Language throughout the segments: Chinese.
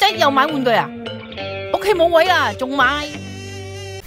仔又買玩具啊？屋企冇位啦，仲買？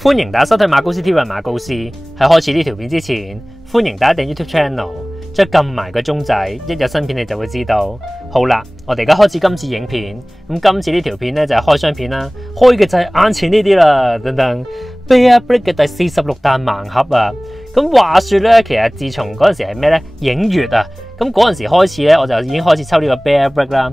歡迎大家收睇馬高斯 TV 馬高斯。喺開始呢條片之前，歡迎大家訂 YouTube channel，再撳埋個鐘仔，一有新片你就會知道。好啦，我哋而家開始今次影片。咁今次呢條片咧就係開箱片啦，開嘅就係眼前呢啲啦，等等。Bear Brick 嘅第四十六弹盲盒啊！咁話說咧，其實自從嗰陣時係咩咧影月啊，咁嗰陣時開始咧，我就已經開始抽呢個 Bear Brick 啦。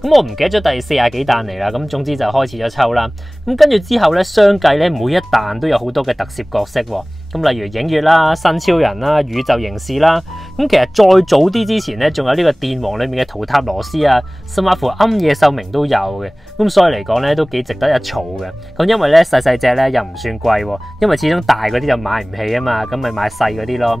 咁我唔記得咗第四廿幾彈嚟啦。咁總之就開始咗抽啦。咁跟住之後咧，相繼咧每一彈都有好多嘅特攝角色喎。咁例如影月啦、新超人啦、宇宙刑事啦。咁其實再早啲之前咧，仲有呢個電王裏面嘅圖塔羅斯啊，甚至乎暗夜秀明都有嘅。咁所以嚟講咧，都幾值得一儲嘅。咁因為咧細細隻咧又唔算貴，因為始終大嗰啲就買唔起啊嘛。咁咪買細嗰啲咯。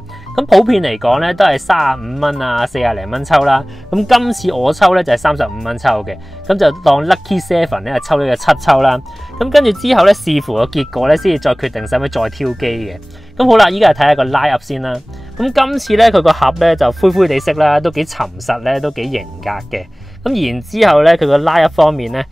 咁普遍嚟講咧都係三十五蚊啊，四廿零蚊抽啦。咁今次我抽咧就係三十五蚊抽嘅。咁就當 Lucky Seven 咧係抽呢個七抽啦。咁跟住之後咧視乎個結果咧先至再決定使唔使再挑機嘅。咁好啦，依家系睇下個拉入先啦。咁今次咧佢個盒咧就灰灰地色啦，都幾沉實咧，都幾型格嘅。咁然之後咧佢個拉入方面咧，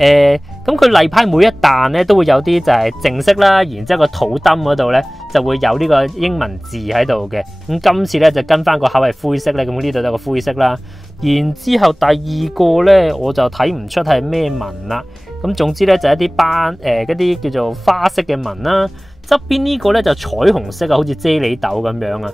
誒咁佢例牌每一彈咧都會有啲就係淨色啦，然之後個土墩嗰度咧就會有呢個英文字喺度嘅。咁今次咧就跟翻個口係灰色咧，咁呢度有個灰色啦。然之後第二個咧我就睇唔出係咩紋啦。咁總之咧就一啲斑誒嗰啲叫做花色嘅紋啦。側邊呢個咧就彩虹色啊，好似啫喱豆咁樣啊。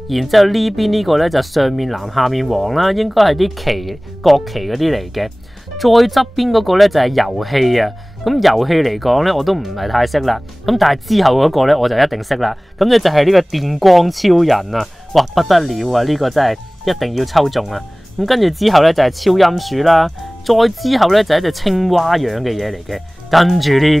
然之後呢邊呢個咧就上面藍下面黃啦，應該係啲旗國旗嗰啲嚟嘅。再側邊嗰個咧就係遊戲啊。咁遊戲嚟講咧我都唔係太識啦。咁但係之後嗰個咧我就一定識啦。咁咧就係呢個電光超人啊！哇，不得了啊！呢個真係一定要抽中啊！咁跟住之後咧就係超音鼠啦。再之後咧就係一隻青蛙樣嘅嘢嚟嘅。跟住呢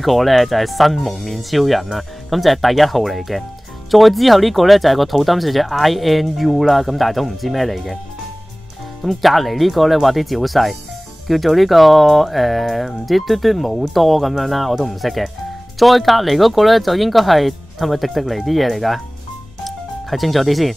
個呢，就係新蒙面超人啦，咁就係第一號嚟嘅。再之後呢個呢，就係個肚墩小姐 I N U 啦，咁但係都唔知咩嚟嘅。咁隔離呢個呢，話啲字好細，叫做呢個誒唔知嘟嘟冇多咁樣啦，我都唔識嘅。再隔離嗰個呢，就應該係係咪滴滴嚟啲嘢嚟噶？睇清楚啲先。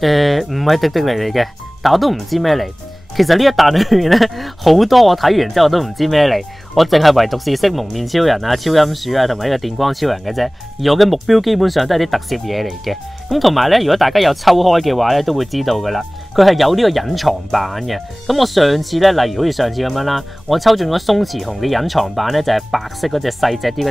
誒唔係迪迪尼嚟嘅，但我都唔知咩嚟。其實呢一彈裏面咧，好多我睇完之後都唔知咩嚟，我淨係唯獨是識蒙面超人啊、超音鼠啊同埋呢個電光超人嘅啫。而我嘅目標基本上都係啲特攝嘢嚟嘅。咁同埋咧，如果大家有抽開嘅話咧，都會知道噶啦，佢係有呢個隱藏版嘅。咁我上次咧，例如好似上次咁樣啦，我抽中咗鬆弛熊嘅隱藏版咧，就係白色嗰隻細隻啲嗰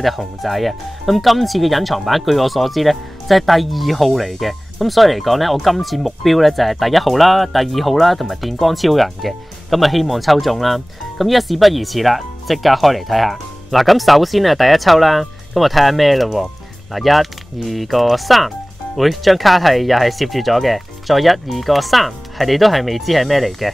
隻熊仔啊。咁今次嘅隱藏版，據我所知咧，就係第二號嚟嘅。咁所以嚟講咧，我今次目標咧就係第一號啦、第二號啦，同埋電光超人嘅，咁啊希望抽中啦。咁依家事不宜遲啦，即刻開嚟睇下。嗱，咁首先啊，第一抽啦，咁啊睇下咩咯。嗱，一、二個三，會張卡係又係攝住咗嘅。再一、二個三，係你都係未知係咩嚟嘅。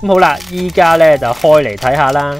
咁好啦，依家咧就開嚟睇下啦，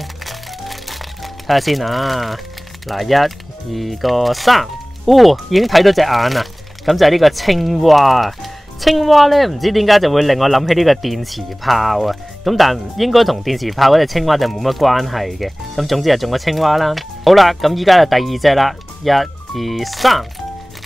睇下先啊。嗱，一、二個三，哦，已經睇到隻眼啦。咁就係呢個青蛙，青蛙咧唔知點解就會令我諗起呢個電磁炮啊！咁但應該同電磁炮嗰隻青蛙就冇乜關係嘅。咁總之係中個青蛙啦。好啦，咁依家就第二隻啦，一二三，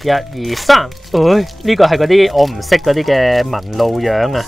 一二三，哎，呢個係嗰啲我唔識嗰啲嘅紋路樣啊！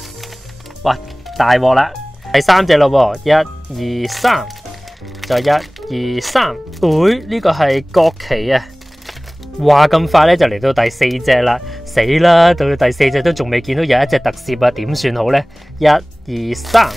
哇，大鑊啦！第三隻咯，一二三，就一二三，哎，呢個係國旗啊！話咁快咧就嚟到第四隻啦，死啦！到第四隻都仲未見到有一隻特攝啊，點算好呢？一二三，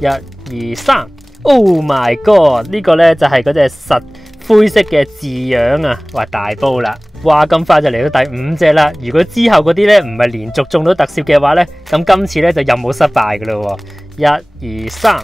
一二三，Oh my God！呢個呢就係嗰隻實灰色嘅字樣啊，哇大煲啦！話咁快就嚟到第五隻啦，如果之後嗰啲呢唔係連續中到特攝嘅話呢，咁今次呢就任務失敗噶啦！一二三，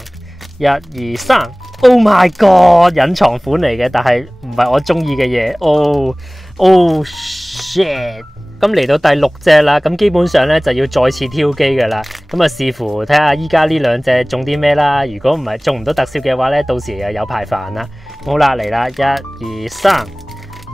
一二三，Oh my God！隱藏款嚟嘅，但係唔係我中意嘅嘢哦。Oh shit！咁嚟到第六隻啦，咁基本上咧就要再次挑機噶啦。咁啊視乎睇下依家呢兩隻中啲咩啦。如果唔係中唔到特攝嘅話咧，到時又有排煩啦。好啦，嚟啦，一二三，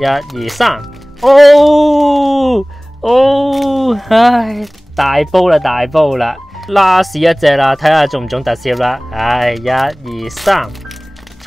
一二三，哦哦，唉，大煲啦，大煲啦，last 一隻啦，睇下中唔中特攝啦。唉，一二三，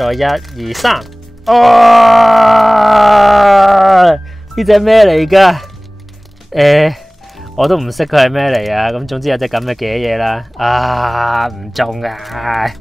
再一二三。啊，呢只咩嚟噶？誒，我都唔識佢係咩嚟啊！咁總之有隻咁嘅嘅嘢啦。啊，唔中啊！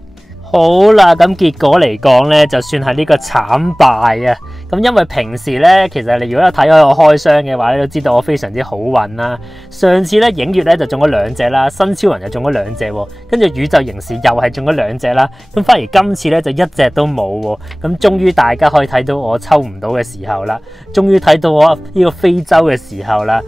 好啦，咁結果嚟講呢，就算係呢個慘敗啊！咁因為平時呢，其實你如果有睇開我開箱嘅話咧，都知道我非常之好運啦。上次呢，影月呢就中咗兩隻啦，新超人又中咗兩隻，跟住宇宙刑事又係中咗兩隻啦。咁反而今次呢，就一隻都冇，咁終於大家可以睇到我抽唔到嘅時候啦，終於睇到我呢個非洲嘅時候啦，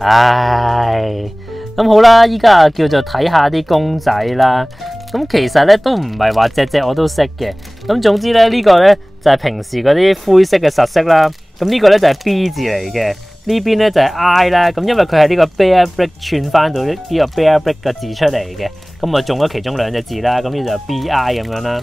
唉！咁好啦，依家叫做睇下啲公仔啦。咁其實咧都唔係話隻隻我都識嘅。咁總之咧呢個咧就係平時嗰啲灰色嘅實色啦。咁呢個咧就係 B 字嚟嘅，呢邊咧就係 I 啦。咁因為佢係呢個 Bear Brick 串翻到呢個 Bear Brick 嘅字出嚟嘅，咁啊中咗其中兩隻字啦。咁呢就 B I 咁樣啦。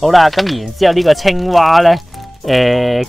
好啦，咁然之後呢個青蛙咧，誒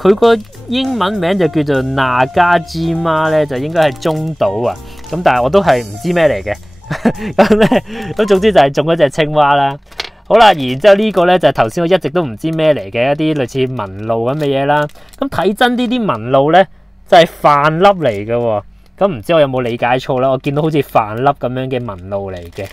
佢個英文名就叫做納加芝媽咧，就應該係中島啊。咁但係我都係唔知咩嚟嘅，咁咧咁總之就係中咗隻青蛙啦。好啦，然之後呢個咧就係頭先我一直都唔知咩嚟嘅一啲類似纹路咁嘅嘢啦。咁睇真啲啲纹路咧就係飯粒嚟嘅，咁唔知我有冇理解錯啦？我見到好似飯粒咁樣嘅纹路嚟嘅，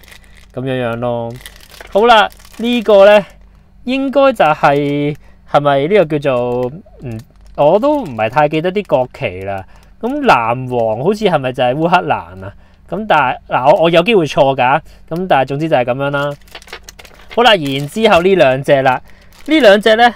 咁樣樣咯。好啦，呢個咧應該就係係咪呢個叫做唔？我都唔係太記得啲國旗啦。咁藍黃好似係咪就係烏克蘭啊？咁但係嗱，我我有機會錯㗎。咁但係總之就係咁樣啦。好啦，然之後呢兩隻啦，呢兩隻咧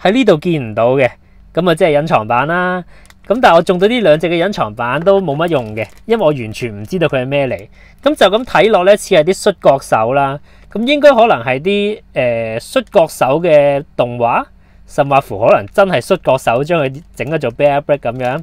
喺呢度見唔到嘅，咁啊即係隱藏版啦。咁但係我中到呢兩隻嘅隱藏版都冇乜用嘅，因為我完全唔知道佢係咩嚟。咁就咁睇落咧，似係啲摔角手啦。咁應該可能係啲誒摔角手嘅動畫。甚或乎可能真係摔角手將佢整咗做 Bear Brick 咁樣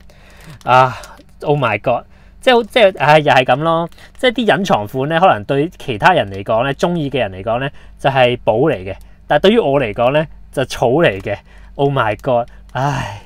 啊！Oh my god！即係即係唉，又係咁咯。即係啲隱藏款咧，可能對其他人嚟講咧，中意嘅人嚟講咧，就係寶嚟嘅。但係對於我嚟講咧，就草嚟嘅。Oh my god！唉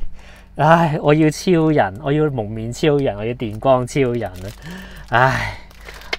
唉，我要超人，我要蒙面超人，我要電光超人啊！唉，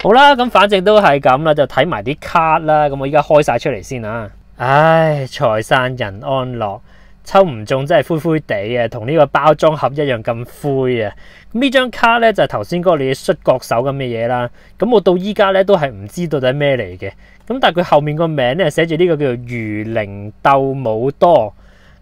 好啦，咁反正都係咁啦，就睇埋啲卡啦。咁我依家開晒出嚟先啊！唉，財散人安樂。抽唔中真係灰灰地啊，同呢個包裝盒一樣咁灰啊！咁呢張卡咧就係頭先嗰個你摔角手咁嘅嘢啦。咁我到依家咧都係唔知道係咩嚟嘅。咁但系佢後面個名咧寫住呢個叫做魚靈鬥舞多。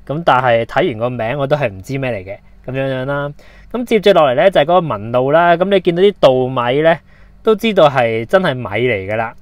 咁但係睇完個名我都係唔知咩嚟嘅。咁樣樣啦。咁接住落嚟咧就係嗰個紋路啦。咁你見到啲稻米咧，都知道係真係米嚟噶啦。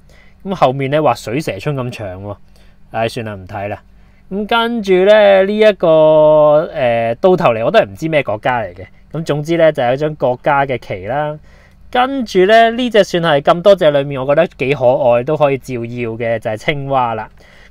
咁後面咧畫水蛇春咁長喎。唉，算啦，唔睇啦。咁跟住咧，呢、一個誒、到頭嚟我都係唔知咩國家嚟嘅。咁總之咧就係、一張國家嘅旗啦。跟住咧呢隻算係咁多隻裏面，我覺得幾可愛，都可以照耀嘅就係、青蛙啦。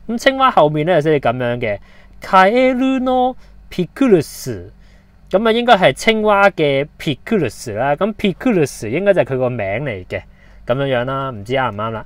咁青蛙後面咧就寫住咁樣嘅 k a e l u n o Piculus 咁啊應該係青蛙嘅 Piculus 啦。咁 Piculus 應該就係佢個名嚟嘅，咁樣樣啦，唔知啱唔啱啦。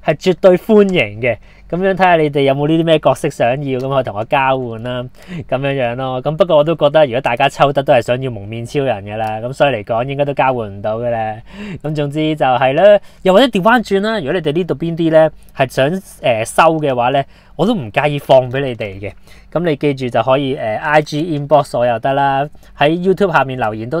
係絕對歡迎嘅。咁樣睇下你哋有冇呢啲咩角色想要，咁可以同我交換啦，咁樣樣咯。咁不過我都覺得，如果大家抽得都係想要蒙面超人嘅啦，咁所以嚟講應該都交換唔到嘅咧。咁總之就係咧，又或者調翻轉啦。如果你哋呢度邊啲咧係想誒、收嘅話咧，我都唔介意放俾你哋嘅。咁你記住就可以誒、I G inbox 我又得啦，喺 YouTube 下面留言都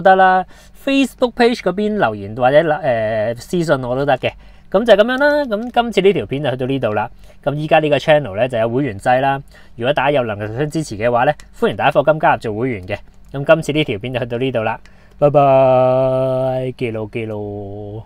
得啦，Facebook page 嗰邊留言或者誒、私信我都得嘅。咁就咁樣啦，咁今次呢條片就去到呢度啦。咁依家呢個 channel 咧就有會員制啦。如果大家有能力想支持嘅話咧，歡迎大家課金加入做會員嘅。咁今次呢條片就去到呢度啦，拜拜，記錄記錄。